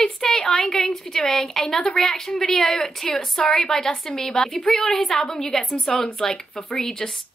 So today I'm going to be doing another reaction video to Sorry by Justin Bieber. If you pre-order his album, you get some songs like for free, just,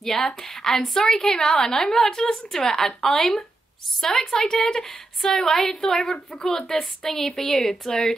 yeah. And Sorry came out and I'm about to listen to it and I'm so excited. So I thought I would record this thingy for you. So,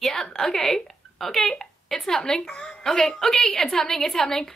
yeah, okay, okay, it's happening. Okay, okay, it's happening, it's happening.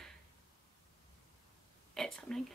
It's happening.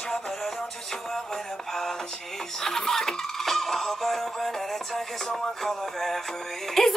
His voice! I hope I don't run at a time because someone call over it. I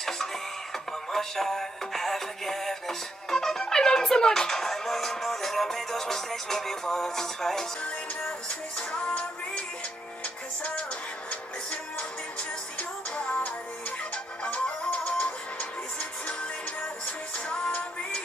just need one more shot, have forgiveness. I love him so much. I know you know that I made those mistakes maybe once or twice. say sorry, cause I'm missing more than just your body. Oh, is it too late now to say sorry?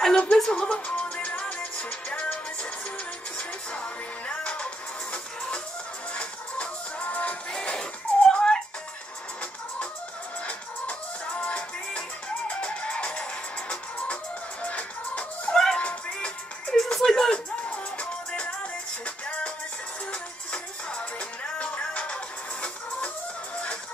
I love this one.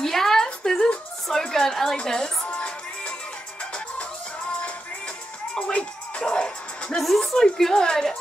Yes, this is so good. I like this. Oh my god. This is so good.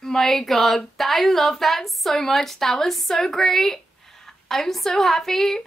My god, I love that so much. That was so great. I'm so happy.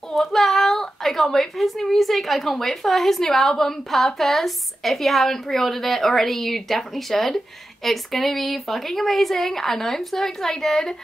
What the hell? I can't wait for his new music. I can't wait for his new album, Purpose. If you haven't pre-ordered it already, you definitely should. It's gonna be fucking amazing and I'm so excited.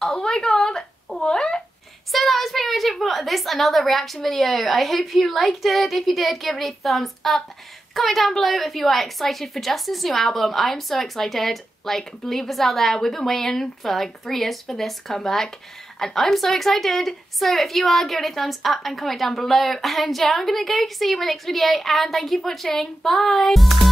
Oh my god, what? So that was pretty much it for this another reaction video. I hope you liked it. If you did, give it a thumbs up. Comment down below if you are excited for Justin's new album. I am so excited. Like, Beliebers out there, we've been waiting for like three years for this comeback. And I'm so excited. So if you are, give it a thumbs up and comment down below. And yeah, I'm gonna go see you in my next video. And thank you for watching. Bye!